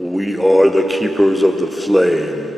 We are the keepers of the flame,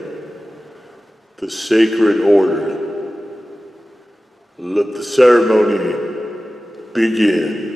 the sacred order. Let the ceremony begin.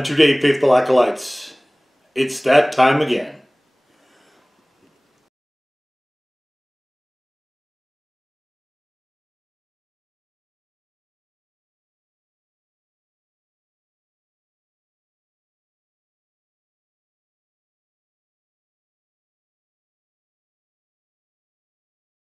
And today, faithful acolytes, it's that time again.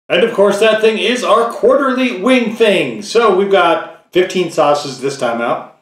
And of course, that thing is our quarterly wing thing. So we've got 15 sauces this time out.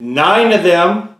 Nine of them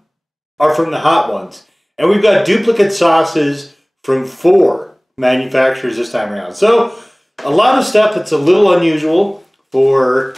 are from the hot ones. And we've got duplicate sauces from four manufacturers this time around. So a lot of stuff that's a little unusual for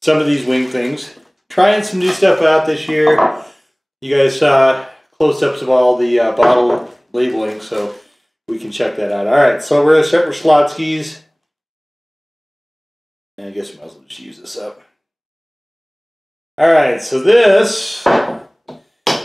some of these wing things. Trying some new stuff out this year. You guys saw close-ups of all the uh, bottle labeling, so we can check that out. All right, so we're going to start with Schlotzsky's. And I guess we might as well just use this up. All right, so this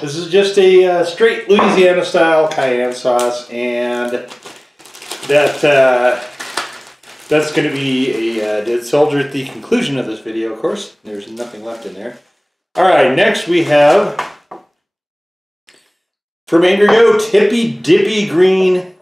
this is just a uh, straight Louisiana style cayenne sauce, and that uh, that's going to be a uh, dead soldier at the conclusion of this video. Of course, there's nothing left in there. All right, next we have from Angry Goat Hippy Dippy Green,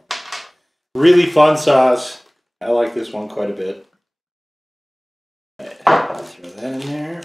really fun sauce. I like this one quite a bit. throw that in there.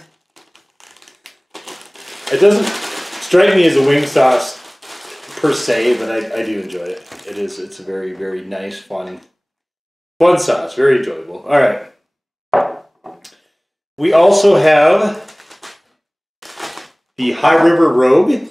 It doesn't strike me as a wing sauce per se, but I, I do enjoy it. It is it's a very very nice fun fun sauce, very enjoyable. All right. We also have the High River Rogue,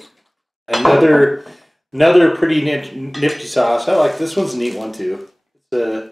another another pretty nifty sauce. I like this one's a neat one too. It's a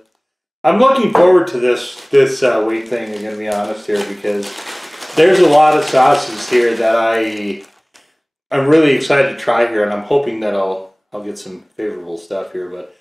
I'm looking forward to this this uh, thing. I'm gonna be honest here because there's a lot of sauces here that I I'm really excited to try here, and I'm hoping that I'll I'll get some favorable stuff here, but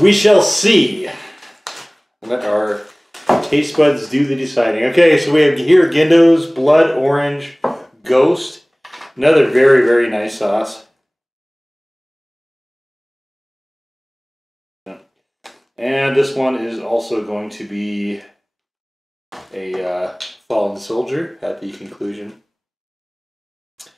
we shall see. Let our taste buds do the deciding. Okay, so we have here Gindo's Blood Orange Ghost, another very very nice sauce. And this one is also going to be a uh, fallen soldier at the conclusion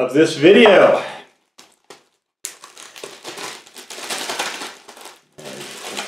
of this video.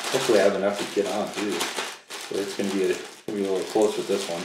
Hopefully I have enough to get on too. So it's going to be a, be a little close with this one.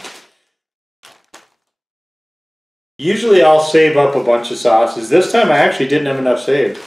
Usually I'll save up a bunch of sauces. This time I actually didn't have enough saved.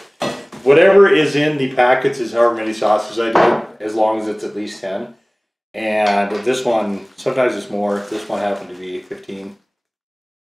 Whatever is in the packets is however many sauces I do, as long as it's at least 10. And this one, sometimes it's more. This one happened to be 15.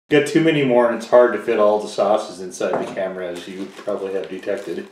Get too many more and it's hard to fit all the sauces inside the camera as you probably have detected.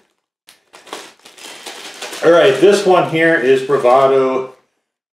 Alright, this one here is Bravado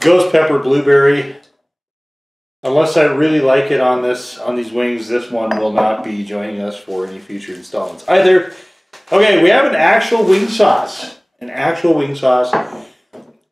Ghost Pepper Blueberry. Unless I really like it on this on these wings, this one will not be joining us for any future installments either. Okay, we have an actual wing sauce. An actual wing sauce.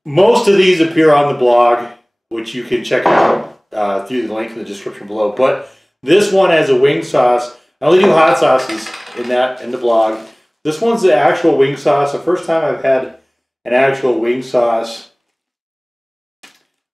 Most of these appear on the blog, which you can check out uh, through the link in the description below. But this one has a wing sauce. I only do hot sauces in that in the blog. This one's the actual wing sauce. The first time I've had an actual wing sauce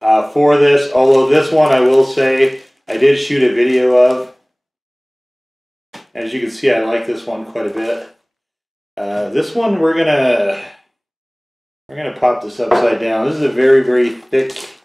uh, for this. Although this one, I will say, I did shoot a video of. As you can see, I like this one quite a bit. Uh, this one, we're gonna we're gonna pop this upside down. This is a very very thick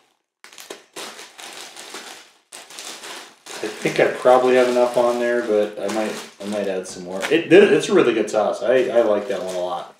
I think I probably have enough on there, but I might I might add some more. It it's a really good sauce. I, I like that one a lot.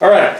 All right.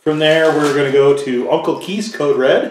From there, we're going to go to Uncle Keith's Code Red.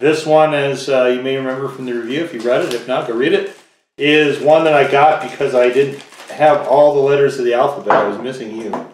This one, as uh, you may remember from the review, if you read it, if not, go read it, is one that I got because I didn't have all the letters of the alphabet. I was missing U.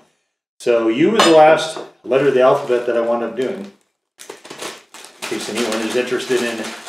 So U was the last letter of the alphabet that I wound up doing. In case anyone is interested in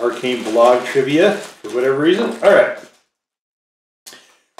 arcane blog trivia for whatever reason. All right.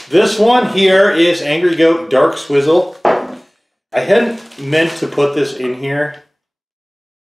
This one here is Angry Goat Dark Swizzle. I hadn't meant to put this in here,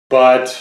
but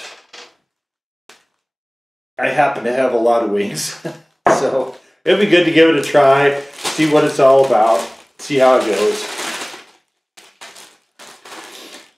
I happen to have a lot of wings. so it'd be good to give it a try, see what it's all about, see how it goes.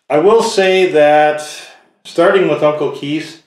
I will say that starting with Uncle Keith,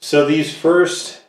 so these first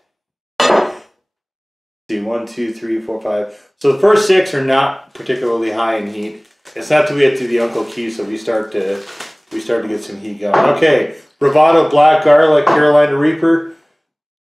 one, two, three, four, five. So the first six are not particularly high in heat. It's not till we get to the Uncle Key, so we start to we start to get some heat going. Okay, Bravado Black Garlic Carolina Reaper,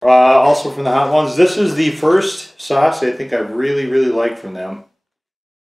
uh, also from the hot ones. This is the first sauce I think I really really like from them,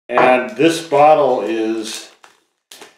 and this bottle is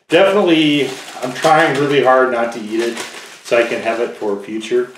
definitely. I'm trying really hard not to eat it so I can have it for future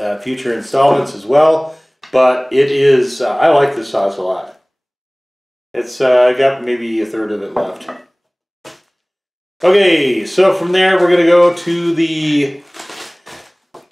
uh, future installments as well. But it is, uh, I like this sauce a lot. It's uh, got maybe a third of it left. Okay, so from there we're gonna go to the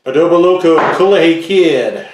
Adobo Loco Kolohe Kid.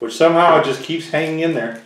Which somehow just keeps hanging in there.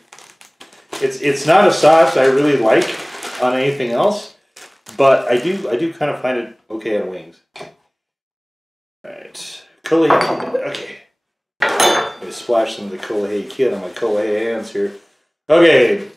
It's it's not a sauce I really like on anything else, but I do I do kind of find it okay on wings. Kolohe Kid. Okay. Let me splash some of the Kolohe Kid on my Kolohe hands here. Okay.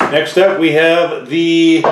Next up we have the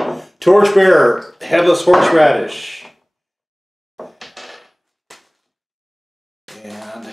Torchbearer Headless Horseradish. And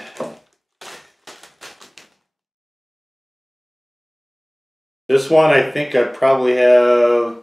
this one I think I probably have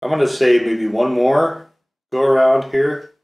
I'm gonna say maybe one more go around here.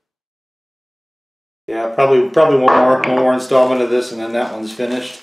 Yeah, probably probably one more one more installment of this, and then that one's finished.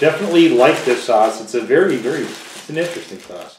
Definitely like this sauce. It's a very very it's an interesting sauce.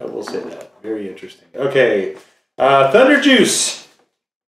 I will say that very interesting. Okay, uh, Thunder Juice,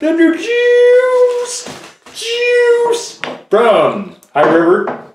Thunder Juice, Juice from High River,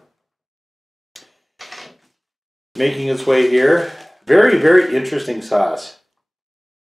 making its way here. Very very interesting sauce.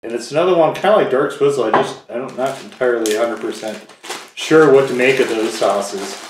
And it's another one, kind of like Dark Swizzle. I just, I'm not entirely 100% sure what to make of those sauces.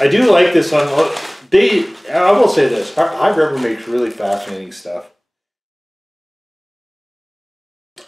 I do like this one. Oh, they, I will say this, High River makes really fascinating stuff.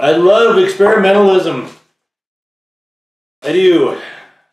I love experimentalism. I do.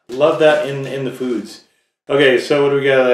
Love that in, in the foods. Okay, so what do we got?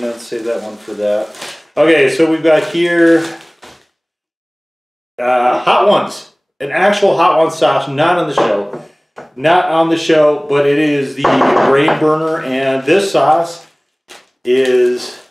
Let's save that one for that. Okay, so we've got here uh, hot ones, an actual hot one sauce, not on the show, not on the show, but it is the brain burner, and this sauce is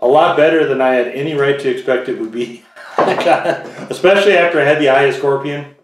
a lot better than I had any right to expect it would be. Especially after I had the Eye of Scorpion,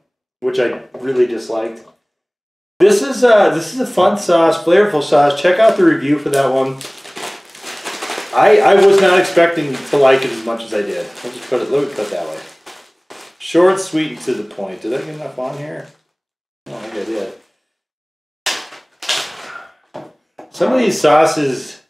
which I really disliked. This is uh, this is a fun sauce, flavorful sauce. Check out the review for that one. I I was not expecting to like it as much as I did. I'll just put it. Let me put it that way. Short, sweet, and to the point. Did I get enough on here? I don't think I did. Some of these sauces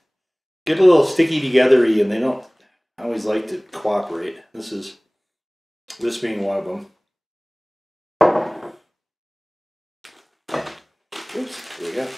get a little sticky togethery and they don't always like to cooperate. This is this being one of them. Oops, there we go.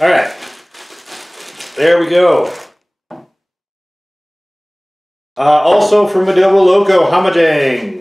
All right, there we go. Uh, also from Adobo Loco, Hamajang.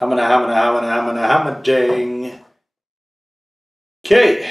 Hamana, hamana, hamana, hamana, hamajang. Okay.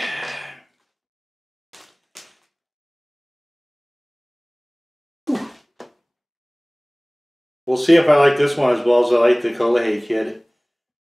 We'll see if I like this one as well as I like the Kolohe Kid.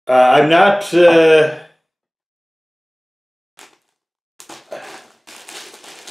Uh, I'm not. Uh,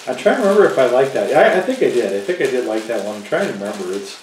I'm trying to remember if I like that. I, I think I did. I think I did like that one. I'm trying to remember. It's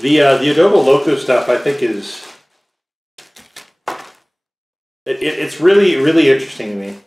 the uh, the Adobo Loco stuff. I think is it, it, it's really really interesting to me.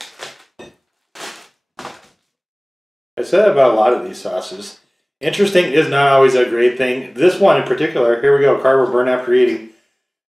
I said about a lot of these sauces. Interesting is not always a great thing. This one in particular, here we go, Karma burn after eating.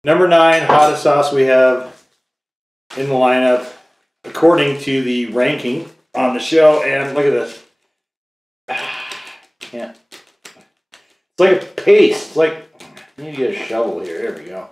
Number nine, hottest sauce we have in the lineup, according to the ranking on the show. And look at this. Can't. It's like a paste. It's like I need to get a shovel here. There we go.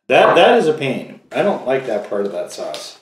That that is a pain. I don't like that part of that sauce.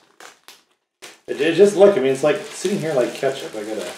It, it just look. I mean, it's like sitting here like ketchup. I gotta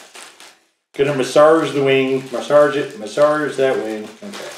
gonna massage the wing, massage it, massage that wing. Okay.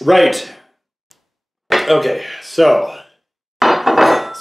Right. Okay. So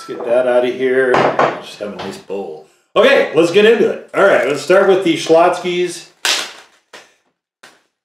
get that out of here. Just have a nice bowl. Okay, let's get into it. All right, let's start with the Schlotzsky's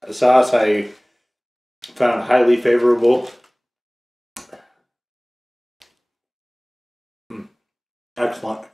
a sauce I found highly favorable. Mm, Excellent.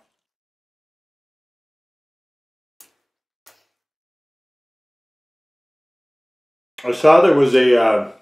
I saw there was a uh,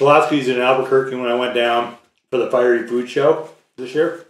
Schlotzsky's in Albuquerque when I went down for the Fiery Food Show this year.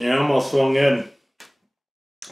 And I almost swung in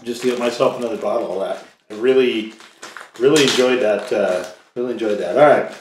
just to get myself another bottle of that. I really, really enjoyed that. Uh, really enjoyed that. All right.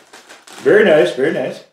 Very nice. Very nice.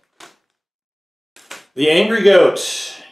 The Angry Goat.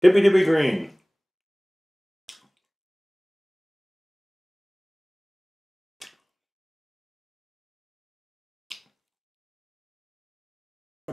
Hippy Dippy Green.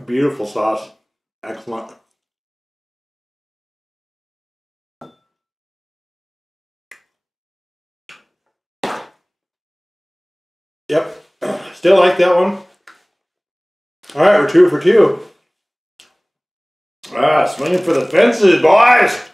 Beautiful sauce. Excellent. Yep. Still like that one. All right, we're two for two. Ah, swinging for the fences, boys.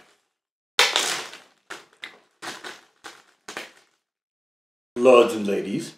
Lords and ladies.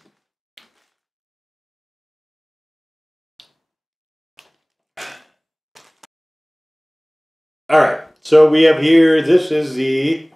All right, so we have here, this is the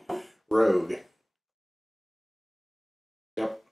Rogue. Yep.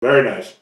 Very nice.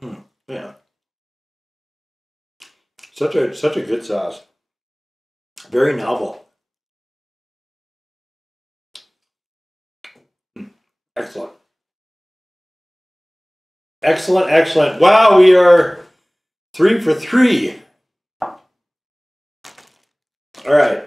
Hmm, yeah. Such a such a good sauce. Very novel. Hmm, Excellent. Excellent, excellent. Wow, we are three for three. All right.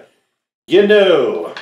Gindo,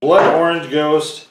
Blood Orange Ghost,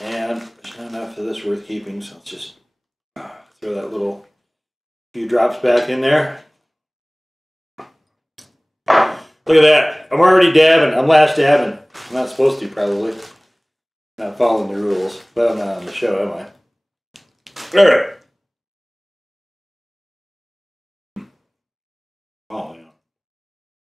and there's not enough of this worth keeping, so let's just uh, throw that little few drops back in there. Look at that. I'm already dabbing. I'm last dabbing. I'm not supposed to, probably. Not following the rules, but I'm not on the show, am I? All right.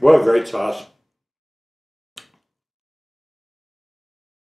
What a great sauce.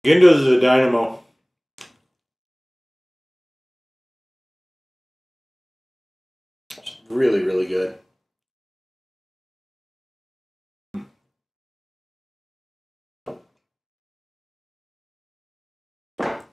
Gindo's is a dynamo. It's really, really good.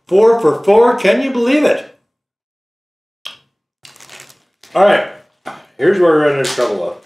Four for four, can you believe it? All right, here's where we're running into trouble.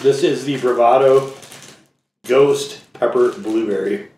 This is the Bravado Ghost Pepper Blueberry.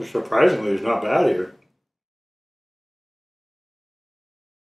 Surprisingly is not bad here.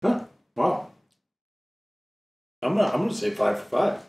Huh, wow. I'm gonna, I'm gonna say five for five.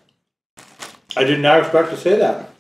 I did not expect to say that.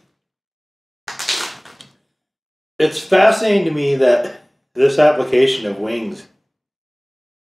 It's fascinating to me that this application of wings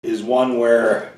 is one where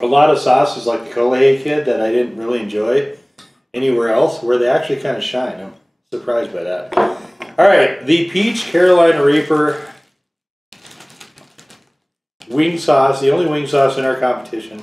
a lot of sauces like the Kolohe Kid that I didn't really enjoy anywhere else, where they actually kind of shine. I'm surprised by that. All right, the Peach Carolina Reaper wing sauce, the only wing sauce in our competition.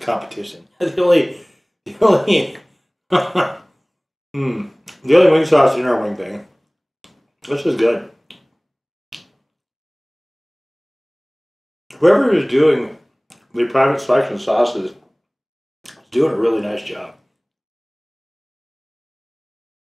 Competition. The only, the only, hmm, the only wing sauce in our wing thing. This is good. Whoever is doing the private selection sauces is doing a really nice job.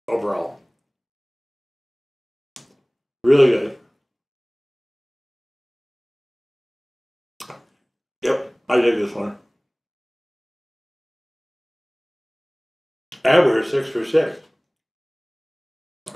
Overall. Really good. Yep, I dig this one. And we're six for six.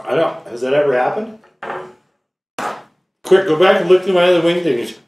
I don't. Has that ever happened? Quick, go back and look through my other wing things.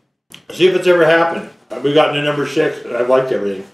See if it's ever happened. We got to number six, I've liked everything.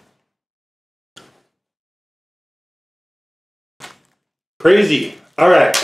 Crazy. All right,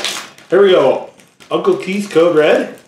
here we go. Uncle Keith's Code Red.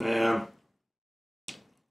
Yeah,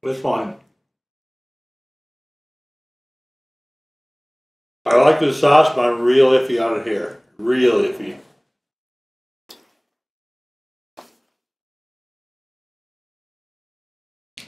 this one. I like the sauce, but I'm real iffy on it here. Real iffy.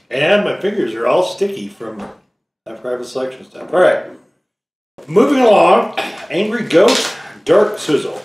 And my fingers are all sticky from that private selection stuff. All right. Moving along, Angry Goat Dark Swizzle.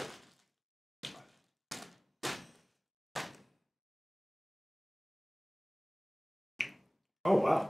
Oh, wow. Uh,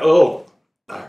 Oh, ah.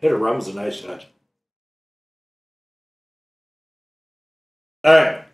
hit a rum rum's a nice touch. All right.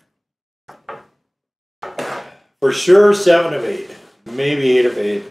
For sure, seven of eight, maybe eight of eight.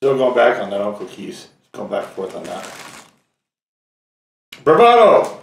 Still going back on that Uncle Keith's. Going back and forth on that. Bravado.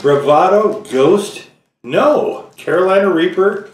Bravado Ghost. No. Carolina Reaper.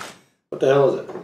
What the hell is it?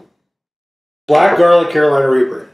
Black Garlic Carolina Reaper.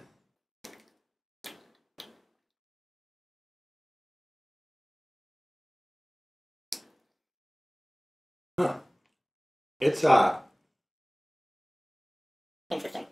It's uh Interesting.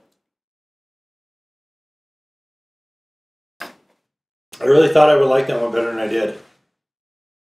I really thought I would like that one better than I did.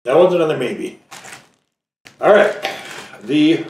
That one's another maybe. All right, the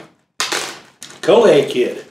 Kolohe Kid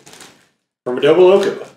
from Adobo Loco.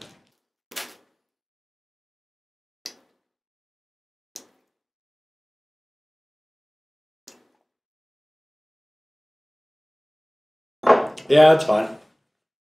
Yeah, that's fine.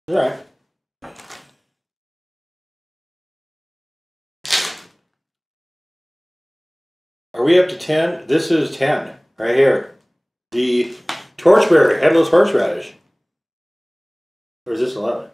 All right. Are we up to 10? This is 10 right here. The Torchbearer Headless Horseradish. Or is this 11?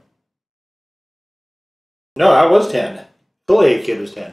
No, that was 10. Fully Kid was 10.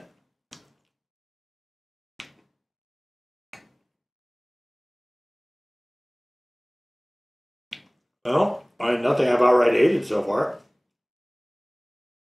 Well, I nothing I've outright hated so far.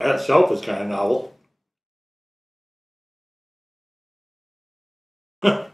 That itself is kind of novel.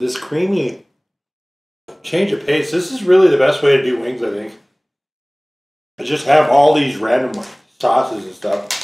this creamy change of pace. This is really the best way to do wings, I think. I just have all these random sauces and stuff.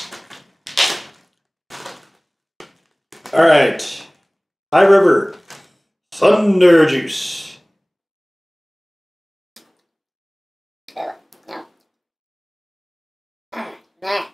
All right, High River Thunder Juice. Ugh, no. Ah, nah.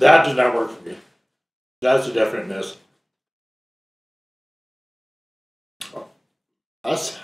That does not work for me. That's a definite miss. That's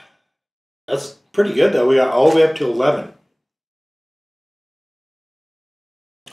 that's pretty good though. We got all the way up to eleven.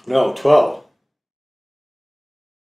No, twelve.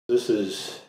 This is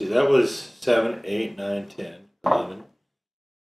see that was seven, eight, nine, ten, eleven.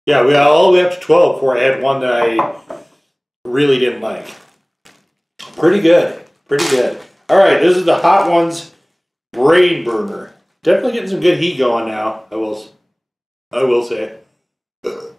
Yeah, we got all the way up to twelve before I had one that I really didn't like. Pretty good. Pretty good. All right, this is the hot ones brain burner. Definitely getting some good heat going now. I will, I will say. Oh,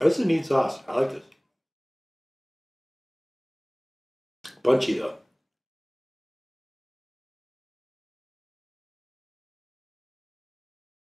That's a neat sauce. I like this. Bunchy though.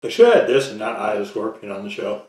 I should have this and not Eye of the Scorpion on the show.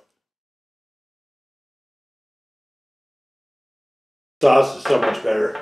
Sauce is so much better.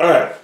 All right.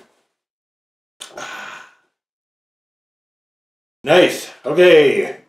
Nice. Okay.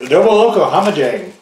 The Adobo Loco hamajang.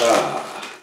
Ah.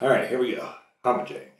All right, here we go. Hamajang.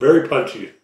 Very punchy.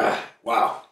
Ah, wow.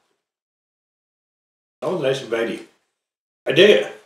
That was nice and bitey. I did it.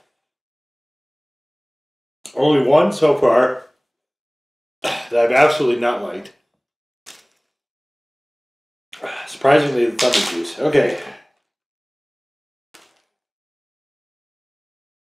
Only one so far that I've absolutely not liked. Surprisingly, the Thunder Juice. Okay.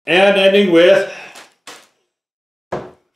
And ending with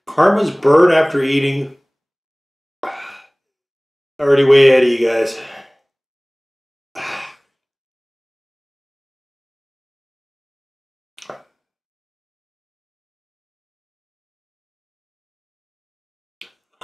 Karma's burn after eating. Already way ahead of you guys.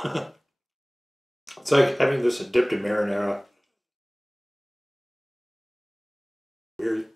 it's like having this dipped in marinara. Weird.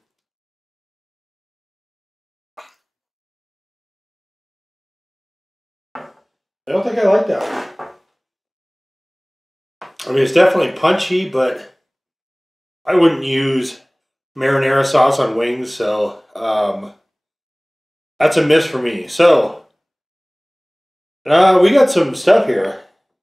I don't think I like that. I mean, it's definitely punchy, but I wouldn't use marinara sauce on wings, so um, that's a miss for me. So, uh, we got some stuff here.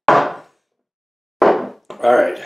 All right.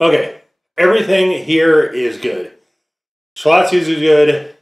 Okay, everything here is good. Schlotzsky's is good.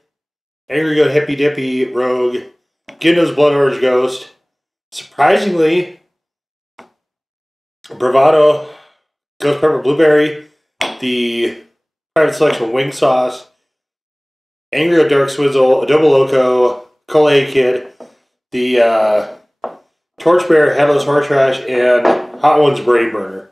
Angry Goat Hippy Dippy Rogue. Gindo's Blood Orange Ghost. Surprisingly, Bravado Ghost Pepper Blueberry. The Private Selection Wing Sauce. Angry Dark Swizzle. Adobo Loco. Kool Kid. The uh, Torchbearer Headless Horseradish. And Hot Ones Brain Burner.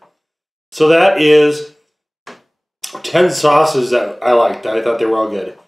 So that is 10 sauces that I liked. I thought they were all good.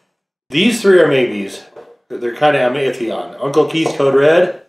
These three are maybes. They're kind of I'm iffy on. Uncle Keith's Code Red,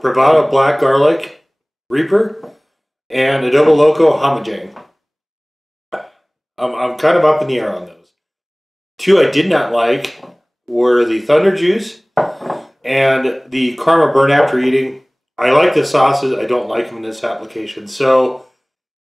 Bravado Black Garlic, Reaper, and Adobo Loco Hamajang. I'm, I'm kind of up in the air on those. Two I did not like were the Thunder Juice and the Karma Burn After Eating. I like the sauces. I don't like them in this application. So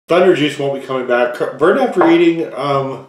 Thunder Juice won't be coming back. Burn After Eating, um,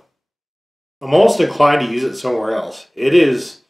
I'm almost inclined to use it somewhere else. It is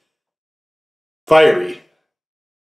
fiery,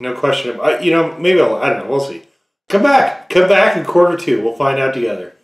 no question. I, you know, maybe I'll, I don't know. We'll see. Come back, come back in quarter two. We'll find out together.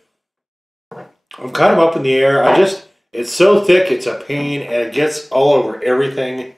I'm kind of up in the air. I just, it's so thick, it's a pain, and it gets all over everything.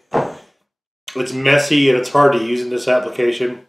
It's messy and it's hard to use in this application,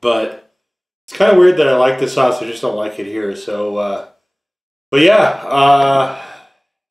but it's kind of weird that I like the sauce. I just don't like it here. So, uh, but yeah. Uh,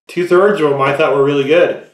two thirds of them I thought were really good.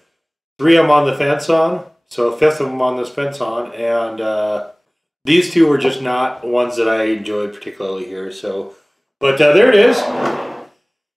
Three I'm on the fence on, so a fifth of them on this fence on, and uh, these two were just not ones that I enjoyed particularly here. So, but uh, there it is.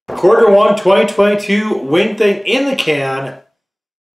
Quarter one 2022 wing thing in the can.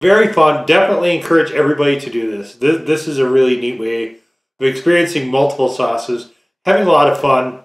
Very fun. Definitely encourage everybody to do this. This, this is a really neat way of experiencing multiple sauces, having a lot of fun,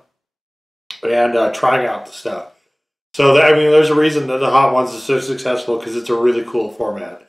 and uh, trying out the stuff. So that, I mean, there's a reason that the Hot Ones is so successful because it's a really cool format,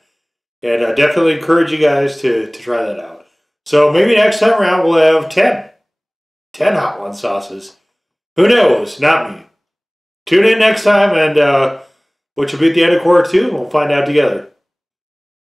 and I definitely encourage you guys to to try that out. So maybe next time around we'll have 10, 10 Hot One sauces. Who knows? Not me. Tune in next time, and uh, which will be at the end of quarter two, and we'll find out together.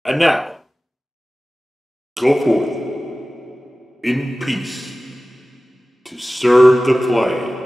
And now, go forth in peace to serve the flame.